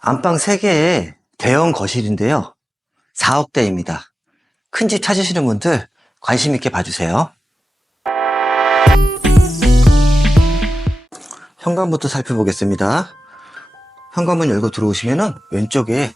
안방 3개의 대형 거실인데요. 4억대입니다. 큰 집 찾으시는 분들 관심 있게 봐주세요. 현관부터 살펴보겠습니다. 현관문 열고 들어오시면은 왼쪽에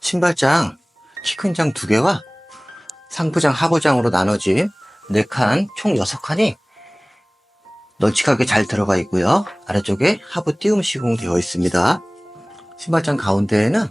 신발장, 키 큰장두 개와 상부장, 하부장으로 나눠진 네 칸, 총 6칸이 널찍하게 잘 들어가 있고요. 아래쪽에 하부 띄움 시공되어 있습니다. 신발장 가운데에는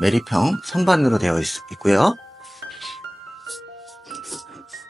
메리평 선반으로 되어 있, 있고요.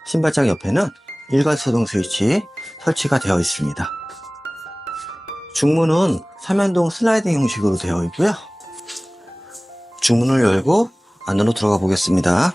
신발장 옆에는 일괄 소동 스위치 설치가 되어 있습니다. 중문은 삼연동 슬라이딩 형식으로 되어 있고요. 중문을 열고 안으로 들어가 보겠습니다.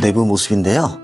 내부 모습인데요.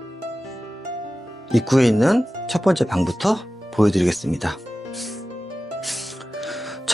입구에 있는 첫 번째 방부터 보여드리겠습니다.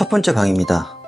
첫 번째 방입니다.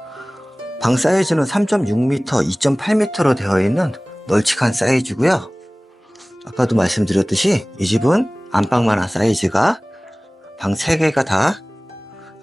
방 사이즈는 3.6m, 2.8m로 되어 있는 널찍한 사이즈고요. 아까도 말씀드렸듯이 이 집은 안방만한 사이즈가 방 3개가 다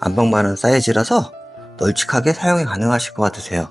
안방만한 사이즈라서 널찍하게 사용이 가능하실 것 같으세요.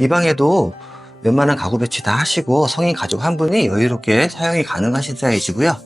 이 방에도 웬만한 가구 배치 다 하시고 성인 가족 한 분이 여유롭게 사용이 가능하신 사이즈고요.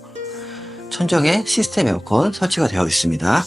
천정에 시스템 에어컨 설치가 되어 있습니다.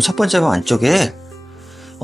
첫 번째 방 안쪽에 어,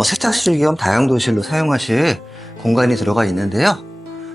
세탁실 겸 다용도실로 사용하실 공간이 들어가 있는데요.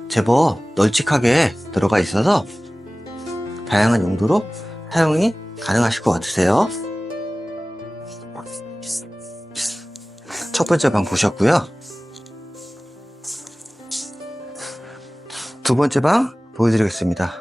제법 널찍하게 들어가 있어서 다양한 용도로 사용이 가능하실 것 같으세요. 첫 번째 방 보셨고요. 두 번째 방 보여드리겠습니다.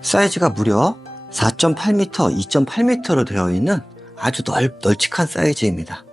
사이즈가 무려 4.8m, 2.8m로 되어 있는 아주 널, 널찍한 사이즈입니다.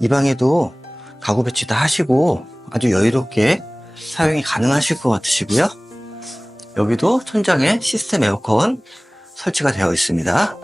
이 방에도 가구 배치 다 하시고 아주 여유롭게 사용이 가능하실 것 같으시고요. 여기도 천장에 시스템 에어컨 설치가 되어 있습니다.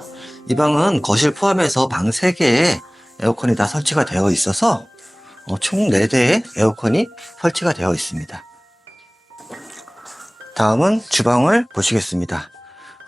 이 방은 거실 포함해서 방 3개에 에어컨이 다 설치가 되어 있어서 어, 총 4대의 에어컨이 설치가 되어 있습니다. 다음은 주방을 보시겠습니다.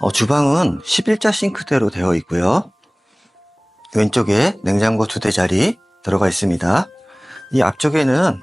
어, 주방은 11자 싱크대로 되어 있고요. 왼쪽에 냉장고 두대 자리 들어가 있습니다. 이 앞쪽에는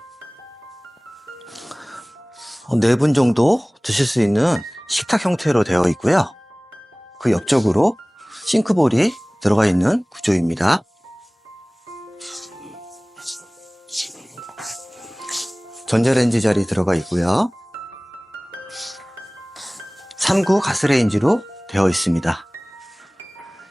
네 분 정도 드실 수 있는 식탁 형태로 되어 있고요. 그 옆쪽으로 싱크볼이 들어가 있는 구조입니다. 전자레인지 자리 들어가 있고요. 3구 가스레인지로 되어 있습니다.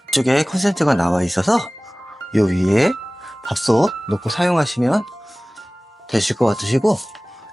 이쪽에 콘센트가 나와 있어서 이 위에 밥솥 놓고 사용하시면 되실 것 같으시고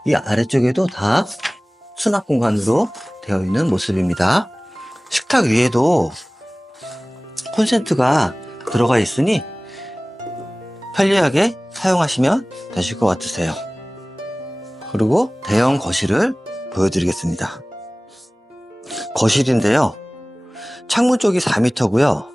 이 아래쪽에도 다 수납 공간으로 되어 있는 모습입니다. 식탁 위에도 콘센트가 들어가 있으니 편리하게 사용하시면 되실 것 같으세요. 그리고 대형 거실을 보여드리겠습니다. 거실인데요. 창문 쪽이 4m고요.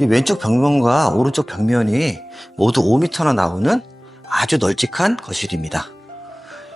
이 왼쪽 벽면과 오른쪽 벽면이 모두 5m나 나오는 아주 널찍한 거실입니다.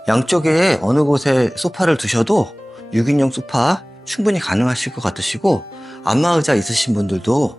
양쪽에 어느 곳에 소파를 두셔도 6인용 소파 충분히 가능하실 것 같으시고 안마 의자 있으신 분들도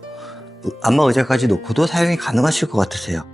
안마 의자까지 놓고도 사용이 가능하실 것 같으세요.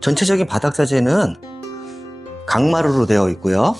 전체적인 바닥 자재는 강마루로 되어 있고요.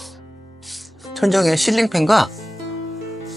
천정에 실링팬과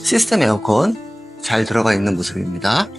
시스템 에어컨 잘 들어가 있는 모습입니다.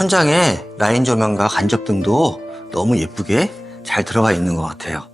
천장에 라인 조명과 간접 등도 너무 예쁘게 잘 들어가 있는 것 같아요.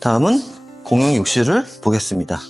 다음은 공용 욕실을 보겠습니다.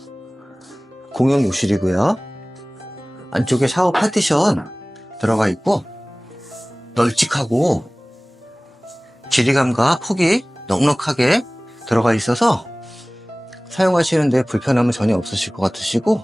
공용 욕실이고요. 안쪽에 샤워 파티션 들어가 있고 널찍하고 길이감과 폭이 넉넉하게 들어가 있어서 사용하시는데 불편함은 전혀 없으실 것 같으시고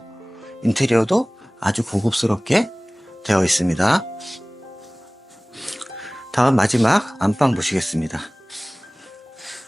인테리어도 아주 고급스럽게 되어 있습니다. 다음 마지막 안방 보시겠습니다.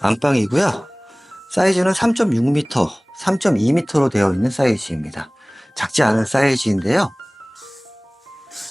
안방이고요. 사이즈는 3.6m, 3.2m로 되어 있는 사이즈입니다. 작지 않은 사이즈인데요.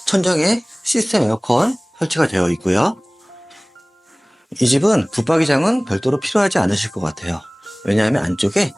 천정에 시스템 에어컨 설치가 되어 있고요. 이 집은 붙박이장은 별도로 필요하지 않으실 것 같아요. 왜냐하면 안쪽에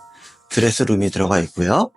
드레스룸이 들어가 있고요.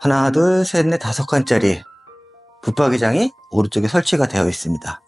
하나, 둘, 셋, 넷, 다섯 칸짜리 붙박이장이 오른쪽에 설치가 되어 있습니다.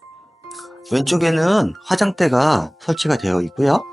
왼쪽에는 화장대가 설치가 되어 있고요.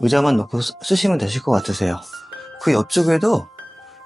의자만 놓고 쓰- 쓰시면 되실 것 같으세요. 그 옆쪽에도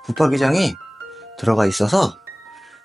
붙박이장이 들어가 있어서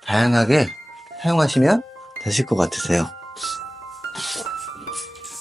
다양하게 사용하시면 되실 것 같으세요.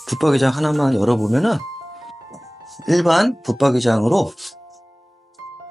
붙박이장 하나만 열어보면은 일반 붙박이장으로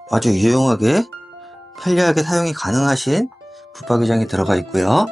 아주 유용하게 편리하게 사용이 가능하신 붙박이장이 들어가 있고요.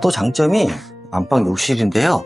또 장점이 안방 욕실인데요.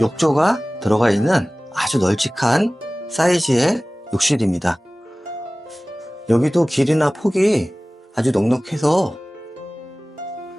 욕조가 들어가 있는 아주 널찍한 사이즈의 욕실입니다. 여기도 길이나 폭이 아주 넉넉해서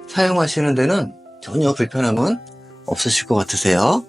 사용하시는 데는 전혀 불편함은 없으실 것 같으세요.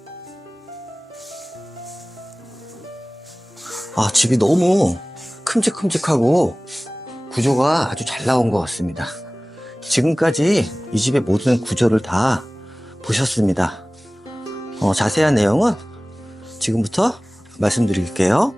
아, 집이 너무 큼직큼직하고 구조가 아주 잘 나온 것 같습니다. 지금까지 이 집의 모든 구조를 다 보셨습니다. 어, 자세한 내용은 지금부터 말씀드릴게요.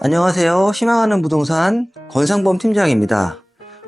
안녕하세요. 희망하는 부동산 권상범 팀장입니다.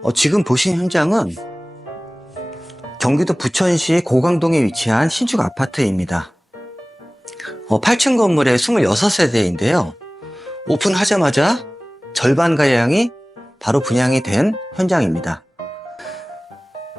어, 지금 보신 현장은 경기도 부천시 고강동에 위치한 신축 아파트입니다. 어, 8층 건물의 26세대인데요. 오픈하자마자 절반 가량이 바로 분양이 된 현장입니다.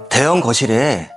대형 거실에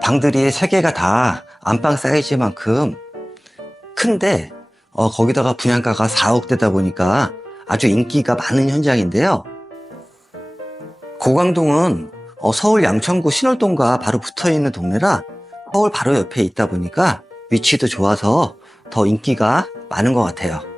방들이 3개가 다 안방 사이즈만큼 큰데 어, 거기다가 분양가가 4억대다 보니까 아주 인기가 많은 현장인데요. 고강동은 어, 서울 양천구 신월동과 바로 붙어 있는 동네라 서울 바로 옆에 있다 보니까 위치도 좋아서 더 인기가 많은 것 같아요.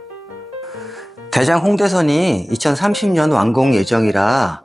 대장 홍대선이 2030년 완공 예정이라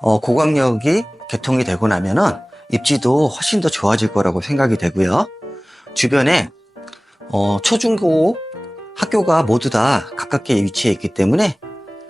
어, 고강역이 개통이 되고 나면은 입지도 훨씬 더 좋아질 거라고 생각이 되고요. 주변에 어, 초중고 학교가 모두 다 가깝게 위치해 있기 때문에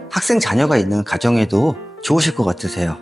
학생 자녀가 있는 가정에도 좋으실 것 같으세요.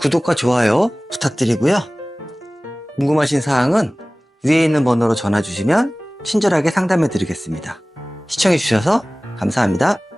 구독과 좋아요 부탁드리고요. 궁금하신 사항은 위에 있는 번호로 전화 주시면 친절하게 상담해 드리겠습니다. 시청해 주셔서 감사합니다.